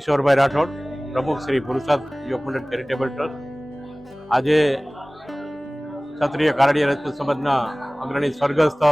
કિશોરભાઈ રાઠોડ, પ્રમુખ શ્રી પુરુષાર્થ યુવક ચેરિટેબલ ટ્રસ્ટ આજે ક્ષત્રિય કારડીય રાજપૂત સમાજના અગ્રણી સ્વર્ગસ્થ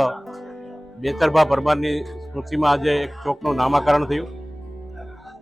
બેતરભા પરમારની સ્મૃતિમાં આજે એક ચોકનું નામાકરણ થયું.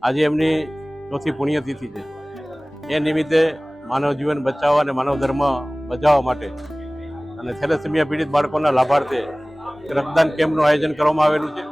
આજે એમની ચોથી પુણ્યતિથિ છે. એ નિમિત્તે માનવ જીવન બચાવવા અને માનવ ધર્મ બચાવવા માટે અને થેલેસેમિયા પીડિત બાળકોના લાભાર્થે રક્તદાન કેમ્પનું આયોજન કરવામાં આવેલું છે.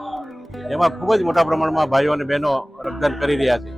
એમાં ખૂબ જ મોટા પ્રમાણમાં ભાઈઓ અને બહેનો રક્તદાન કરી રહ્યા છે.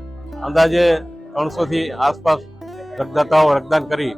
અંદાજે ત્રણસોથી આસપાસ રક્તદાતાઓ રક્તદાન કરી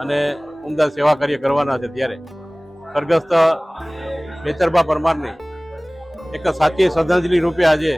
અને ઉમદા સેવા કાર્ય કરવાના છે ત્યારે. સ્વર્ગસ્થ બેચરબા પરમારની એક સાચી શ્રદ્ધાંજલિ રૂપે આજે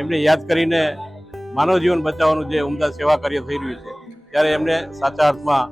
એમને યાદ કરીને માનવ જીવન બચાવવાનું જે ઉમદા સેવા કાર્ય થઈ રહ્યું છે, ત્યારે એમને સાચા અર્થમાં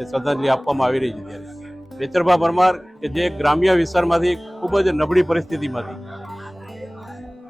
એ શ્રદ્ધાંજલિ આપવામાં આવી રહી છે ત્યારે. બેચરબા પરમાર કે જે ગ્રામ્ય વિસ્તારમાંથી ખૂબ જ નબળી પરિસ્થિતિમાંથી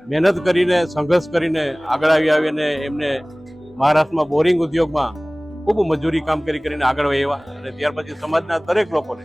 મહેનત કરીને, સંઘર્ષ કરીને આગળ આવી આવીને એમને મહારાષ્ટ્રમાં બોરિંગ ઉદ્યોગમાં ખૂબ મજૂરી કામ કરી કરીને આગળ વહેવા અને ત્યાર પછી સમાજના દરેક લોકોને,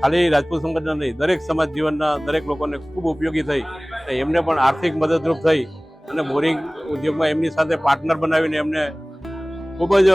ખાલી રાજપૂત સમાજના નહીં દરેક સમાજ જીવનના દરેક લોકોને ખૂબ ઉપયોગી થઈ એમને પણ આર્થિક મદદરૂપ થઈ અને બોરિંગ ઉદ્યોગમાં એમની સાથે પાર્ટનર બનાવીને એમને ખૂબ જ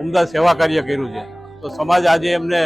ઉમદા સેવા કાર્ય કર્યું છે. તો સમાજ આજે એમને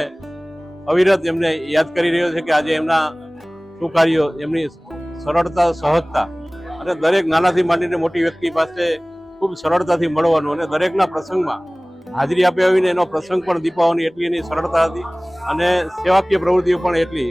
અવિરત એમને યાદ કરી રહ્યો છે કે આજે એમના શું કાર્યો, એમની સરળતા, સહજતા અને દરેક નાનાથી માંડીને મોટી વ્યક્તિ પાસે ખૂબ સરળતાથી મળવાનું અને દરેકના પ્રસંગમાં હાજરી આપી આવીને એનો પ્રસંગ પણ દીપાવવાની એટલી એની સરળતા હતી અને સેવાકીય પ્રવૃત્તિઓ પણ એટલી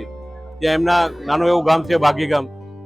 ત્યાં એમના નાનું એવું ગામ છે બાગી ગામ.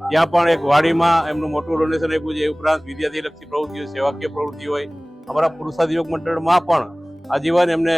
ત્યાં પણ એક વાડીમાં એમનું મોટું ડોનેશન આપ્યું છે. એ ઉપરાંત વિદ્યાર્થીલક્ષી પ્રવૃત્તિઓ, સેવાકીય પ્રવૃત્તિ હોય. અમારા પુરુષાર્થ યોગ મંડળમાં પણ આજીવન એમને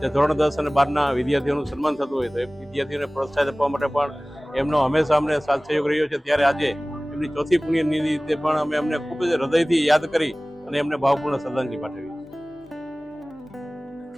જે ધોરણ દસ અને બારના વિદ્યાર્થીઓનું સન્માન થતું હોય તો એ વિદ્યાર્થીઓને પ્રોત્સાહિત આપવા માટે પણ એમનો હંમેશા અમને સાથ સહયોગ રહ્યો છે. ત્યારે આજે એમની ચોથી પુણ્ય નિમિત્તે પણ અમે એમને ખૂબ જ હૃદયથી યાદ કરી અને એમને ભાવપૂર્ણ શ્રદ્ધાંજલિ પાઠવી.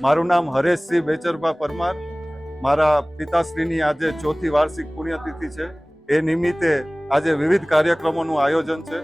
મારું નામ હરેશસિંહ બેચરભા પરમાર. મારા પિતાશ્રીની આજે ચોથી વાર્ષિક પુણ્યતિથિ છે. એ નિમિત્તે આજે વિવિધ કાર્યક્રમોનું આયોજન છે.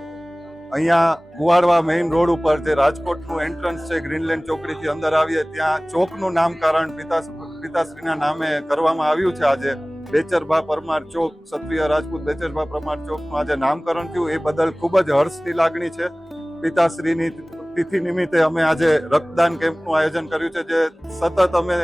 અહીંયા કુવાડવા મેઇન રોડ ઉપર જે રાજકોટનું એન્ટ્રન્સ છે ગ્રીનલેન્ડ ચોકડીથી અંદર આવીએ, ત્યાં ચોકનું નામકરણ પિતા પિતાશ્રીના નામે કરવામાં આવ્યું છે આજે. બેચરભા પરમાર ચોક, ક્ષત્રિય રાજપૂત બેચરભા પરમાર ચોકનું આજે નામકરણ થયું. એ બદલ ખૂબ જ હર્ષની લાગણી છે. પિતાશ્રીની તિથિ નિમિત્તે અમે આજે રક્તદાન કેમ્પનું આયોજન કર્યું છે, જે સતત અમે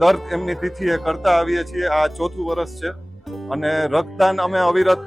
દર એમની તિથિએ કરતા આવીએ છીએ. આ ચોથું વર્ષ છે અને રક્તદાન અમે અવિરત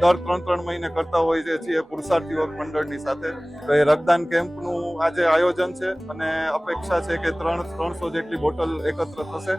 દર ત્રણ ત્રણ મહિને કરતા હોઈએ છીએ. પુરુષાર્થ યુવક મંડળની સાથે. તો એ રક્તદાન કેમ્પનું આજે આયોજન છે અને અપેક્ષા છે કે ત્રણ ત્રણસો જેટલી બોટલ એકત્ર થશે.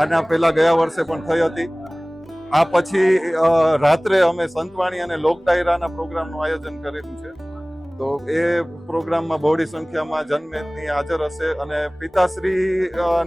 આના પહેલા ગયા વર્ષે પણ થઈ હતી. આ પછી રાત્રે અમે સંતવાણી અને લોક ડાયરાના પ્રોગ્રામનું આયોજન કરેલું છે. તો એ પ્રોગ્રામમાં બહોળી સંખ્યામાં જનમેદની હાજર હશે અને પિતાશ્રી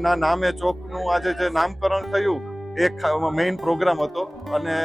ના નામે ચોકનું આજે જે નામકરણ થયું, એ મેઇન પ્રોગ્રામ હતો. અને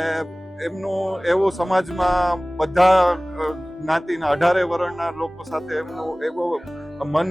એમનું, એવું સમાજમાં બધા જ્ઞાતિના અઢારે વર્ણના લોકો સાથે એમનું, એવો મન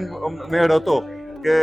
મેળ હતો. કે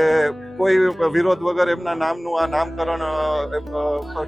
કોઈ વિરોધ વગર એમના નામનું આ નામકરણ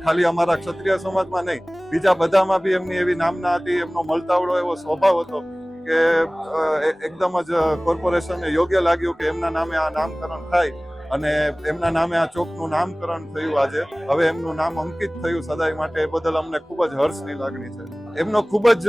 ખાલી અમારા ક્ષત્રિય સમાજમાં નહીં. બીજા બધામાં બી એમની એવી નામના હતી, એમનો મળતાવડો એવો સ્વભાવ હતો કે એકદમ જ કોર્પોરેશનને યોગ્ય લાગ્યું કે એમના નામે આ નામકરણ થાય અને એમના નામે આ ચોકનું નામકરણ થયું આજે. હવે એમનું નામ અંકિત થયું સદાય માટે, એ બદલ અમને ખૂબ જ હર્ષની લાગણી છે. એમનો ખૂબ જ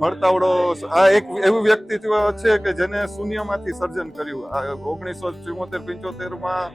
મળતાવડો આ એક એવું વ્યક્તિત્વ છે કે જેને શૂન્યમાંથી સર્જન કર્યું. ઓગણીસો ચુમ્મોતેર પંચોતેરમાં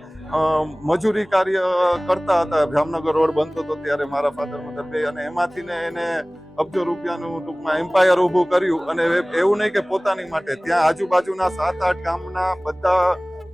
મજૂરી કાર્ય કરતા હતા. જામનગર રોડ બનતો હતો ત્યારે મારા ફાધર મધર બે અને એમાંથી ને એને અબજો રૂપિયાનું ટૂંકમાં એમ્પાયર ઊભું કર્યું. અને એવું નહીં કે પોતાની માટે. ત્યાં આજુબાજુના સાત, આઠ ગામના બધા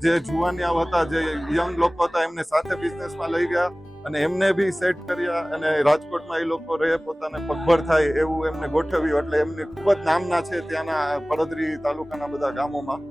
જે જુવાનિયા હતા, જે યંગ લોકો હતા, એમને સાથે બિઝનેસમાં લઈ ગયા. અને એમને બી સેટ કર્યા અને રાજકોટમાં એ લોકો રહે, પોતાને પગભર થાય એવું એમને ગોઠવ્યું. એટલે એમને ખૂબ જ નામના છે ત્યાંના પડદરી તાલુકાના બધા ગામોમાં.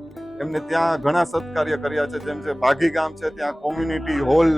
એમને ત્યાં ઘણા સત્કાર્ય કર્યા છે. જેમ છે ભાગી ગામ છે, ત્યાં કોમ્યુનિટી હોલ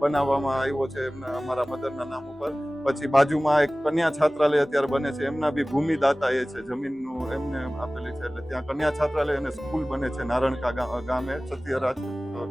બનાવવામાં આવ્યો છે એમના, અમારા મદરના નામ ઉપર. પછી બાજુમાં એક કન્યા છાત્રાલય અત્યારે બને છે. એમના બી ભૂમિદાતા એ છે. જમીનનું એમને આપેલી છે. એટલે ત્યાં કન્યા છાત્રાલય અને સ્કૂલ બને છે નારણકા ગામે, સત્યરાજ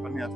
કન્યા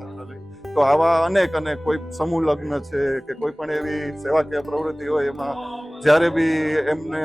તો આવા અનેક અને કોઈ સમૂહ લગ્ન છે કે કોઈ પણ એવી સેવાકીય પ્રવૃત્તિ હોય એમાં જ્યારે બી એમને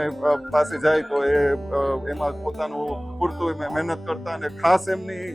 પાસે જાય તો એ એમાં પોતાનું પૂરતું મહેનત કરતા અને ખાસ એમની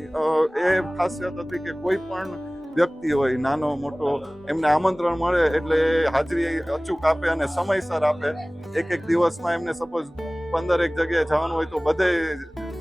એ ખાસિયત હતી કે કોઈ પણ વ્યક્તિ હોય, નાનો, મોટો, એમને આમંત્રણ મળે એટલે હાજરી અચૂક આપે અને સમયસર આપે. એક એક દિવસમાં એમને સપોઝ પંદર એક જગ્યાએ જવાનું હોય તો બધે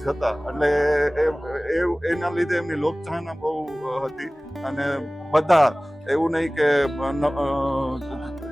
જતા એટલે એ- એના લીધે એમની લોકચાહના બહુ હતી. અને બધા એવું નહીં કે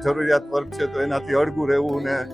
જરૂરિયાત વર્ગ છે તો એનાથી અળગું રહેવું ને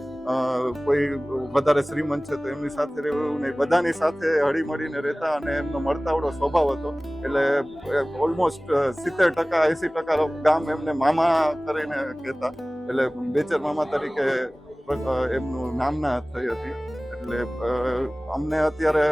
કોઈ વધારે શ્રીમંત છે તો એમની સાથે રહેવું નહીં. બધાની સાથે હળી મળીને રહેતા અને એમનો મળતાવડો સ્વભાવ હતો. એટલે ઓલમોસ્ટ સિત્તેર ટકા, એસી ટકા ગામ એમને મામા કરીને કહેતા. એટલે બેચર મામા તરીકે એમનું નામના થઈ હતી. એટલે અમને અત્યારે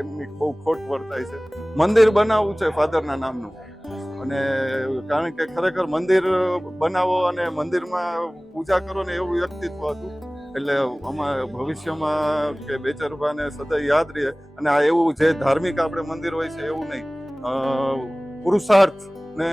એમની બહુ ખોટ વર્તાય છે. મંદિર બનાવવું છે ફાધરના નામનું. અને કારણ કે ખરેખર મંદિર બનાવો અને મંદિરમાં પૂજા કરો ને એવું વ્યક્તિત્વ હતું. એટલે અમારે ભવિષ્યમાં કે બેચરભાને સદાય યાદ રહે. અને આ એવું જે ધાર્મિક આપણે મંદિર હોય છે એવું નહીં. પુરુષાર્થ ને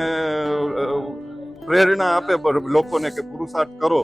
પ્રેરણા આપે લોકોને કે પુરુષાર્થ કરો.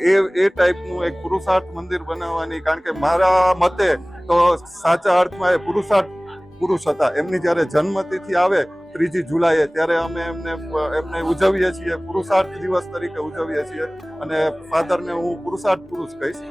એ એ ટાઈપનું એક પુરુષાર્થ મંદિર બનાવવાની, કારણ કે મારા મતે તો સાચા અર્થમાં એ પુરુષાર્થ પુરુષ હતા. એમની જ્યારે જન્મતિથિ આવે ત્રીજી જુલાઈએ, ત્યારે અમે એમને એમને ઉજવીએ છીએ, પુરુષાર્થ દિવસ તરીકે ઉજવીએ છીએ. અને ફાધરને હું પુરુષાર્થ પુરુષ કહીશ.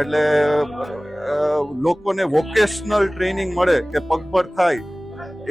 એટલે લોકોને વોકેશનલ ટ્રેનિંગ મળે કે પગભર થાય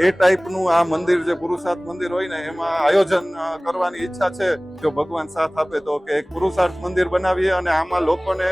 એ ટાઈપનું આ મંદિર જે પુરુષાર્થ મંદિર હોય ને, એમાં આયોજન કરવાની ઈચ્છા છે. જો ભગવાન સાથ આપે તો કે એક પુરુષાર્થ મંદિર બનાવીએ અને આમાં લોકોને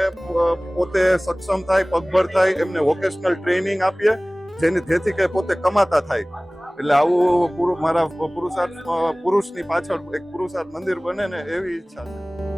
પોતે સક્ષમ થાય, પગભર થાય, એમને વોકેશનલ ટ્રેનિંગ આપીએ, જેની જેથી કે પોતે કમાતા થાય. એટલે આવું મારા પુરુષાર્થ પુરુષની પાછળ એક પુરુષાર્થ મંદિર બને ને એવી ઈચ્છા છે.